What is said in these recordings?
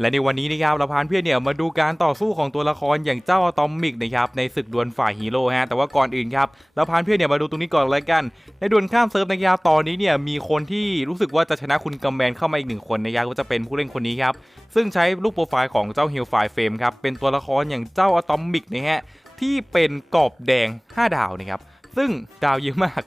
และในวันนี้นะครับเราพาเพื่อนเนี่ยมาดูการต่อสู้ของตัวละครอย่างเจ้าอะตอมมิกนะครับในศึกดวลฝ่ายฮีโร่ฮะแต่ว่าก่อนอื่นครับเราพาเพื่อนเนี่ยมาดูตรงนี้ก่อนเลยกัน ในดวลข้ามเซิร์ฟนะครับตอนนี้เนี่ยมีคนที่รู้สึกว่าจะชนะคุณกัมแมนเข้ามาอีกหนึ่งคนนะครับก็จะเป็นผู้เล่นคนนี้ครับซึ่งใช้รูปโปรไฟล์ของเจ้าฮิลไฟเฟรมครับเป็นตัวละครอย่างเจ้าอะตอมมิกนะฮะที่เป็นกรอบแดง 5 ดาวนะครับซึ่งดาวเยอะมาก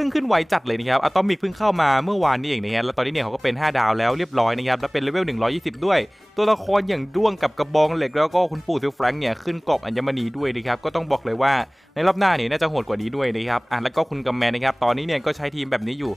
ซึ่งขึ้นไวจัดเลยนะครับอะตอมิกเพิ่งเข้ามาเมื่อวานนี้เองนะฮะแล้วตอนนี้เนี่ยเขาก็เป็น 5 ดาวแล้วเรียบร้อยนะครับแล้วเป็นเลเวล120 ด้วย ตัวละครอย่างด้วงกับกระบองเหล็กแล้วก็คุณปู่ซิลแฟรงค์เนี่ยขึ้นกรอบอัญมณีด้วยนะครับก็ต้องบอกเลยว่าในรอบหน้าเนี่ยน่าจะโหดกว่านี้ด้วยนะครับอะแล้วก็คุณกัมแมนนะครับตอนนี้เนี่ยก็ใช้ทีมแบบนี้อยู่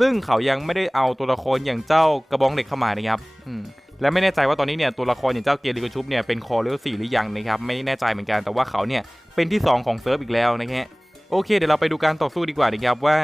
ซึ่งเขายังไม่ได้เอาตัวละครอย่างเจ้ากระบองเหล็กเข้ามานะครับอืมและไม่แน่ใจว่าตอนนี้เนี่ยตัวละครอย่างเจ้าเกียริโกชุบเนี่ยเป็นคอเลเวล4หรือยังนะครับไม่แน่ใจเหมือนกันแต่ว่าเขาเนี่ยเป็นที่สองของเซิร์ฟอีกแล้วนะฮะ โอเค เดี๋ยวเราไปดูการต่อสู้ดีกว่านะครับว่า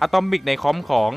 อะตอมิกในคอมของ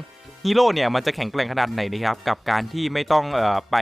ฮีโร่เนี่ยมันจะแข็งแกร่งขนาดไหนนะครับกับการที่ไม่ต้องเอ่อไป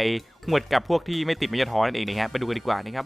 หวดกับพวกที่ไม่ติดมิยาทอนั่นเองนะฮะไปดูกันดีกว่านะครับ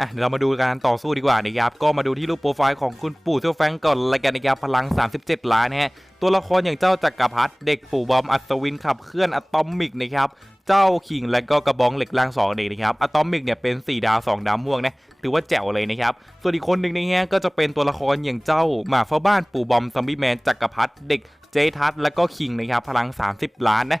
อะเดี๋ยวเรามาดูการต่อสู้ดีกว่านะครับก็มาดูที่รูปโปรไฟล์ของคุณปู่เซลแฟงก่อนละกันนะครับพลัง 37 ล้านนะฮะตัวละครอย่างเจ้าจักรพรรดิเด็กปู่บอมอัศวินขับเคลื่อนอะตอมิกนะครับ เจ้าคิงและก็กระบองเหล็กล่าง2เด็กนะครับอะตอมิกเนี่ยเป็น 4 ดาว 2 ดาวม่วงนะถือว่าแจ๋วเลยนะครับ ส่วนอีกคนหนึ่งนะฮะก็จะเป็นตัวละครอย่างเจ้าหมาเฝ้าบ้านปู่บอมซัมบี้แมนจักรพรรดิเด็กเจทัสและก็คิงนะครับพลัง 30 ล้านนะ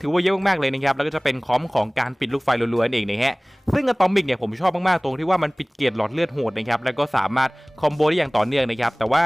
ถือว่าเยอะมากๆเลยนะครับ แล้วก็จะเป็นคอมของการปิดลูกไฟล้วนๆนั่นเองนะฮะ ซึ่งอะตอมิกเนี่ยผมชอบมากๆตรงที่ว่ามันปิดเกียร์หลอดเลือดโหดนะครับ แล้วก็สามารถคอมโบได้อย่างต่อเนื่องนะครับ แต่ว่า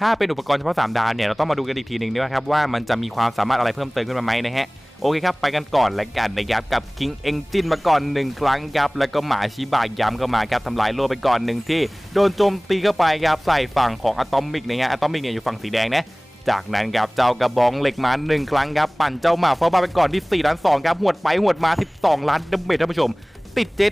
ถ้าเป็นอุปกรณ์เฉพาะ3ดาวเนี่ยเราต้องมาดูกันอีกทีหนึ่งนะครับว่ามันจะมีความสามารถอะไรเพิ่มเติมขึ้นมาไหมนะฮะ โอเคครับ ไปกันก่อนแล้วกันนะครับกับ King Engine มาก่อน 1 ครั้งครับแล้วก็หมาชิบะย้ำเข้ามาครับทำลายโลไปก่อนหนึ่งที่โดนโจมตีเข้าไปครับใส่ฝั่งของอะตอมิกนะฮะอะตอมิกเนี่ยอยู่ฝั่งสีแดงนะจากนั้นครับเจ้ากระบองเหล็กมาหนึ่งครั้งครับปั่นเจ้าหมาฟ้าบ้าไปก่อนที่4ล้าน2ครับหวดไปหวดมา 12 ล้านดาเมจท่านผู้ชม ติดเจ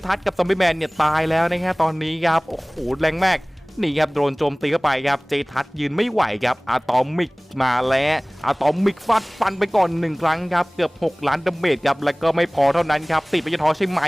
ทัสกับซอมบี้แมนเนี่ยตายแล้วนะฮะตอนนี้ครับโอ้โหแรงมาก นี่ครับโดนโจมตีเข้าไปครับเจทัสยืนไม่ไหวครับอะตอมิกมาแล้วอะตอมิกฟาดฟันไปก่อนหนึ่งครั้งครับเกือบ 6 ล้านดาเมจครับแล้วก็ไม่พอเท่านั้นครับติดไปยทอใช่ไหม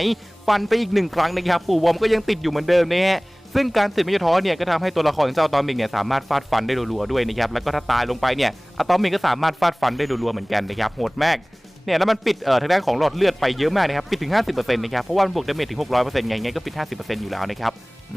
ฟันไปอีกหนึ่งครั้งนะครับปู่วอมก็ยังติดอยู่เหมือนเดิมนะฮะซึ่งการติดมิยทอเนี่ยก็ทำให้ตัวละครของเจ้าอะตอมิกเนี่ยสามารถฟาดฟันได้รัวๆด้วยนะครับแล้วก็ถ้าตายลงไปเนี่ยอะตอมิกก็สามารถฟาดฟันได้รัวๆเหมือนกันนะครับโหดมาก เนี่ยแล้วมันปิดเอ่อทางด้านของหลอดเลือดไปเยอะมากนะครับปิดถึง 50%นะครับเพราะว่ามันบวกดาเมจถึง 600%ไงไงก็ปิด 50%อยู่แล้วนะครับ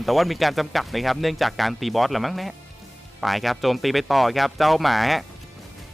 แต่ว่ามีการจำกัดนะครับเนื่องจากการตีบอสแหละมั้งนะฮะไปครับโจมตีไปต่อครับเจ้าหมา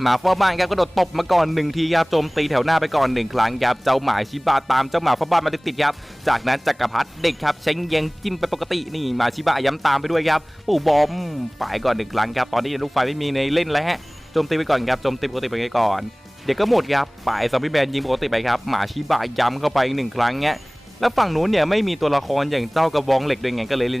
หมาฟ้าบ้านครับก็โดดตบมาก่อนหนึ่งทีครับโจมตีแถวหน้าไปก่อนหนึ่งครั้งครับเจ้าหมาชิบะตามเจ้าหมาฟ้าบ้านมาติดๆครับจากนั้นจักรพรรดิเด็กครับเช้งเยงจิ้มไปปกตินี่หมาชิบะย้ำตามไปด้วยครับปู่บอมไปก่อนหนึ่งครั้งครับตอนนี้ลูกไฟไม่มีในเล่นแล้วฮะโจมตีไปก่อนครับโจมตีปกติไปก่อน เดี๋ยวก็หมดครับป่ายซอมบี้แมนยิงปกติไปครับหมาชิบะย้ำเข้าไปอีกหนึ่งครั้งเงี้ยแล้วฝั่งนู้นเนี่ยไม่มีตัวละครอย่างเจ้ากระบองเหล็กด้วยไงก็เลยเล่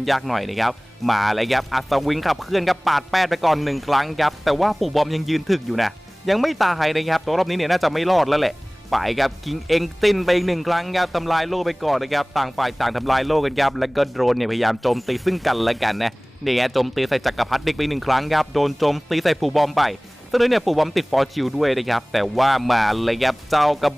นยากหน่อยนะครับมาเลยครับอัศวินขับเคลื่อนครับปาดแปดไปก่อนหนึ่งครั้งครับแต่ว่าปู่บอมยังยืนถึกอยู่นะยังไม่ตายนะครับตัวรอบนี้เนี่ยน่าจะไม่รอดแล้วแหละป่ายครับคิงเองตินไปอีกหนึ่งครั้งครับทำลายโล่ไปก่อนนะครับต่างฝ่ายต่างทำลายโล่กันครับแล้วก็โดรนเนี่ยพยายามโจมตีซึ่งกันและกันนะนี่ไงโจมตีใส่จักรพรรดิเด็กไปหนึ่งครั้งครับโดนโจมตีใส่ปู่บอมไป ซึ่งเนี่ยปู่บอมติดฟอร์ชิลด้วยนะครับแต่ว่ามาเลยครับเจ้ากระ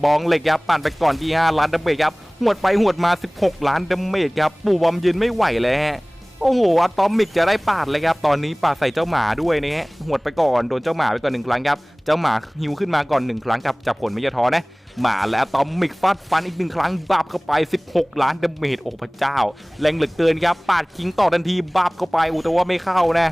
บองเหล็กครับปั่นไปก่อนที่5ล้านดาเมจครับหวดไปหวดมา 16 ล้านดาเมจครับปู่บอมยืนไม่ไหวเลยฮะโอ้โหอะตอมิกจะได้ปาดเลยครับ ตอนนี้ปาดใส่เจ้าหมาด้วยนะฮะหวดไปก่อนโดนเจ้าหมาไปก่อนหนึ่งครั้งครับเจ้าหมาฮิวขึ้นมาก่อนหนึ่งครั้งกับจับผลไม่ยท้อนะหมาและอะตอมิกฟาดฟันอีกหนึ่งครั้งบาบเข้าไป 16 ล้านดาเมจโอ้พระเจ้า แรงเหลือเกินครับปาดคิงต่อทันทีบาบเข้าไปอูแต่ว่าไม่เข้านะ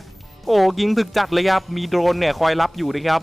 โอ้ยิงถึกจัดเลยครับ มีโดรนเนี่ยคอยรับอยู่นะครับ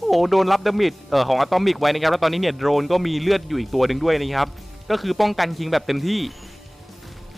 โอ้โดนรับดาเมจเอ่อของอะตอมิกไว้นะครับ แล้วตอนนี้เนี่ยโดรนก็มีเลือดอยู่อีกตัวหนึ่งด้วยนะครับ ก็คือป้องกันคิงแบบเต็มที่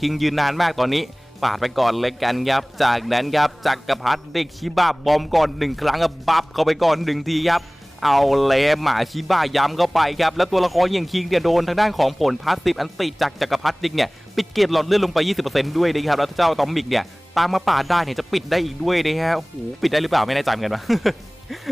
คิงยืนนานมากตอนนี้ปาดไปก่อนเลยกันครับ จากนั้นครับจักรพรรดิเด็กชิบะบอมก่อนหนึ่งครั้งครับบัฟเข้าไปก่อนหนึ่งทีครับ เอาแลหมาชิบะย้ำเข้าไปครับ แล้วตัวละครอย่างคิงเนี่ยโดนทางด้านของผลพาสซีฟอันติจากจักรพรรดิเนี่ยปิดเกตหลอดเลือดลงไป 20%ด้วยนะครับ แล้วเจ้าอะตอมิกเนี่ย ตามมาปาดได้เนี่ยจะปิดได้อีกด้วยนะฮะโอ้โหปิดได้หรือเปล่าไม่แน่ใจเหมือนกันวะ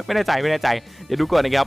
ไม่แน่ใจไม่แน่ใจเดี๋ยวดูก่อนนะครับ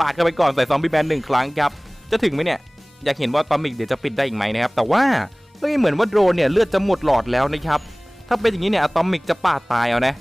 ปาดเข้าไปก่อนใส่ซอมบี้แมนหนึ่งครั้งครับจะถึงไหมเนี่ยอยากเห็นว่าตอมิกเดี๋ยวจะปิดได้อีกไหมนะครับแต่ว่าเฮ้ยเหมือนว่าโดรนเนี่ยเลือดจะหมดหลอดแล้วนะครับถ้าเป็นอย่างนี้เนี่ยอะตอมิกจะปาดตายเอานะ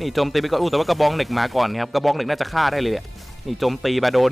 นี่โจมตีไปก่อนอู้แต่ว่ากระบองเหล็กมาก่อนครับกระบองเหล็กน่าจะฆ่าได้เลยอะนี่โจมตีมาโดน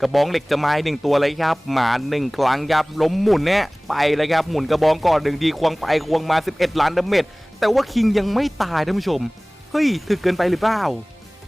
กระบองเหล็กจะมาหนึ่งตัวเลยครับ หมาหนึ่งครั้งครับล้มหมุนเนี่ยไปเลยครับหมุนกระบองก่อนหนึ่งทีควงไปควงมา 11 ล้านดาเมจแต่ว่าคิงยังไม่ตายท่านผู้ชมเฮ้ยถึกเกินไปหรือเปล่า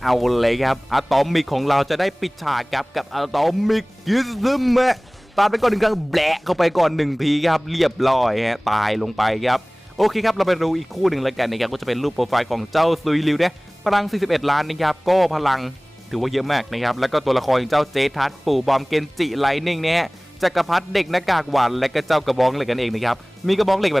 เอาเลยครับอะตอมิกของเราจะได้ปิดฉากครับกับอะตอมิกกิสมะปาดไปก่อนหนึ่งครั้งแบะเข้าไปก่อนหนึ่งทีครับเรียบร้อยฮะตายลงไปครับโอเคครับเราไปดูอีกคู่หนึ่งแล้วกันนะครับก็จะเป็นรูปโปรไฟล์ของเจ้าซุยลิวเนี่ยพลัง 41 ล้านนะครับก็พลัง ถือว่าเยอะมากนะครับ แล้วก็ตัวละครอย่างเจ้าเจทัสปู่บอมเกนจิไลนิ่งเนี่ยจักรพรรดิเด็กหน้ากากหวานและก็เจ้ากระบองเหล็กกันเองนะครับ มีกระบองเหล็กแบ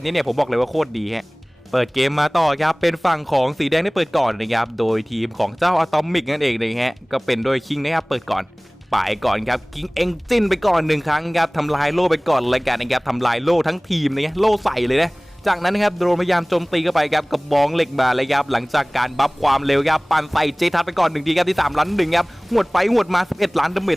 บนี้เนี่ยผมบอกเลยว่าโคตรดีฮะเปิดเกมมาต่อครับ เป็นฝั่งของสีแดงได้เปิดก่อนนะครับ โดยทีมของเจ้าอะตอมิกนั่นเองนะฮะ ก็เป็นโดยคิงนะครับเปิดก่อนไปก่อนครับคิงเอ็งจินไปก่อนหนึ่งครั้งครับทำลายโล่ไปก่อนเลยกันนะครับทำลายโล่ทั้งทีมเลยนะโล่ใส่เลยนะ จากนั้นนะครับโดรนพยายามโจมตีเข้าไปครับกับบองเหล็กมาเลยครับหลังจากการบัฟความเร็วครับปั่นใส่เจทัสไปก่อนหนึ่งทีครับที่3ล้านหนึ่งครับหวดไปหวดมา 11 ล้านดาเมจ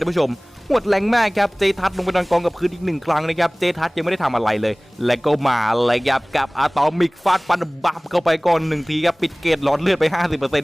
ท่านผู้ชมหวดแรงมากครับเจทัสลงไปนอนกองกับพื้นอีกหนึ่งครั้งนะครับเจทัสยังไม่ได้ทำอะไรเลย และก็มาเลยครับกับอะตอมิกฟาดฟันบับเข้าไปก่อนหนึ่งทีครับปิดเกตหลอดเลือดไป 50%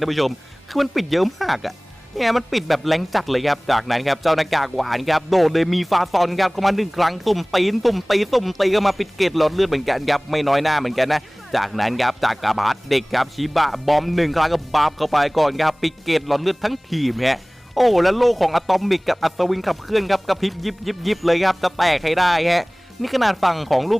ท่านผู้ชมคือมันปิดเยอะมากอะ เนี่ยมันปิดแบบแรงจัดเลยครับ จากนั้นครับเจ้าหน้ากากหวานครับโดดเลยมีฟาซอนครับเข้ามาหนึ่งครั้งสุ่มตีนสุ่มตีสุ่มตีเข้ามาปิดเกตหลอดเลือดเหมือนกันครับไม่น้อยหน้าเหมือนกันนะจากนั้นครับจากกาบาสเด็กครับชิบะบอมหนึ่งครั้งก็บับเข้าไปก่อนครับปิดเกตหลอดเลือดทั้งทีมฮะโอ้แล้วโลกของอะตอมิกกับอัศวินขับเคลื่อนครับกระพริบยิบยิบยิบเลยครับจะแตกให้ได้ฮะนี่ขนาดฝั่งของรู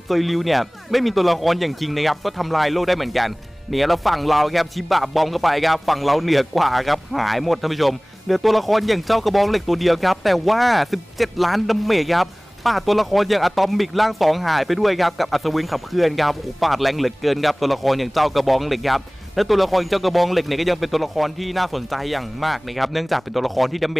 ปตัวริวเนี่ยไม่มีตัวละครอย่างจริงนะครับก็ทำลายโลกได้เหมือนกัน เนี่ยแล้วฝั่งเราครับชิบะบอมเข้าไปครับฝั่งเราเหนือกว่าครับหายหมดท่านผู้ชมเหลือตัวละครอย่างเจ้ากระบองเหล็กตัวเดียวครับ แต่ว่า 17 ล้านดาเมจครับปาดตัวละครอย่างอะตอมิกร่างสองหายไปด้วยครับกับอัศวินขับเคลื่อนครับโอ้ปาดแรงเหลือเกินครับตัวละครอย่างเจ้ากระบองเหล็กครับและตัวละครเจ้ากระบองเหล็กเนี่ยก็ยังเป็นตัวละครที่น่าสนใจอย่างมากนะครับเนื่องจากเป็นตัวละครที่ดาเม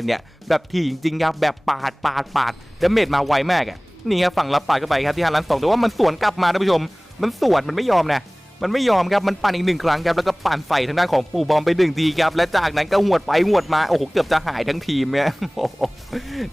จเนี่ยแบบถี่จริงๆครับแบบปาดปาดปาดดาเมจมาไวมากอะนี่ครับฝั่งรับปาดเข้าไปครับที่ฮารันสองแต่ว่ามันสวนกลับมาท่านผู้ชม มันสวนมันไม่ยอมนะ มันไม่ยอมครับมันปั่นอีกหนึ่งครั้งครับแล้วก็ปั่นใส่ทางด้านของปู่บอมไปหนึ่งทีครับและจากนั้นก็หวดไปหวดมาโอ้โหเกือบจะหายทั้งทีมเนี่ย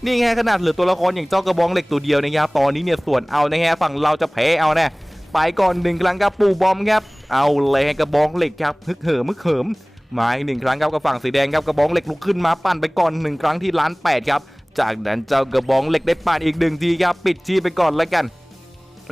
นี่ไงขนาดเหลือตัวละครอย่างเจ้ากระบองเหล็กตัวเดียวนะครับตอนนี้เนี่ยส่วนเอานะฮะฝั่งเราจะแพ้เอาแน่ไปก่อนหนึ่งครั้งครับปู่บอมครับเอาเลยกระบองเหล็กครับฮึกเหิมฮึกเหิมมาอีกหนึ่งครั้งครับกับฝั่งสีแดงครับกระบองเหล็กลุกขึ้นมาปั่นไปก่อนหนึ่งครั้งที่ล้านแปดครับจากนั้นเจ้ากระบองเหล็กได้ปั่นอีกหนึ่งทีครับปิดชีไปก่อนแล้วกัน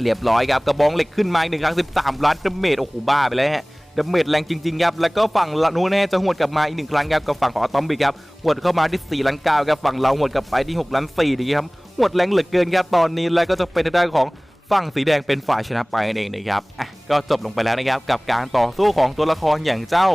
เรียบร้อยครับกระบองเหล็กขึ้นมาอีกหนึ่งครั้ง13 ล้านดาเมจโอ้โหบ้าไปแล้วฮะดาเมจแรงจริงๆครับแล้วก็ฝั่งนู้นแน่จะหวดกลับมาอีกหนึ่งครั้งครับกับฝั่งของอะตอมบิกครับหวดเข้ามาที่4ล้านเก้าครับฝั่งเราหวดกลับไปที่6ล้านสี่ดีครับหวดแรงเหลือเกินครับตอนนี้แล้วก็จะเป็นทางด้านของฝั่งสีแดงเป็นฝ่ายชนะไปนั่นเองนะครับอะก็จบลงไปแล้วนะครับกับการต่อสู้ของตัวละครอย่างเจ้า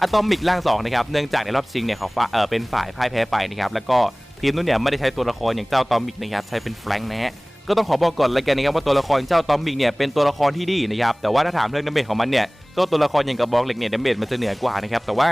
อะตอมิกร่าง2นะครับเนื่องจากในรอบชิงเนี่ยเขาเออเป็นฝ่ายพ่ายแพ้ไปนะครับแล้วก็ทีมนู้นเนี่ยไม่ได้ใช้ตัวละครอย่างเจ้าตอมิกนะครับใช้เป็นแฟลงค์นะฮะ ก็ต้องขอบอกก่อนลยกันนะครับว่าตัวละครเจ้าตอมบิกเนี่ยเป็นตัวละครที่ดีนะครับแต่ว่าถ้าถามเรื่องดาเมจของมันเนี่ยก็ตัวละครอย่างกระบอกเหล็กเนี่ยดาเมจมันจะเหนือกว่านะครับแต่ว่า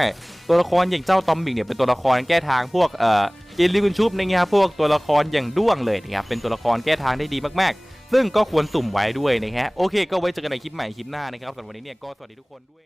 ตัวละครอย่างเจ้าตอมบิกเนี่ยเป็นตัวละครแก้ทางพวกเอ่อเกลิกุนชุบนะครับพวกตัวละครอย่างด้วงเลยนะครับเป็นตัวละครแก้ทางได้ดีมากๆ ซึ่งก็ควรสุ่มไว้ด้วยนะฮะโอเค ก็ไว้เจอกันในคลิปใหม่คลิปหน้านะครับสำหรับวันนี้เนี่ยก็สวัสดีทุกคนด้วย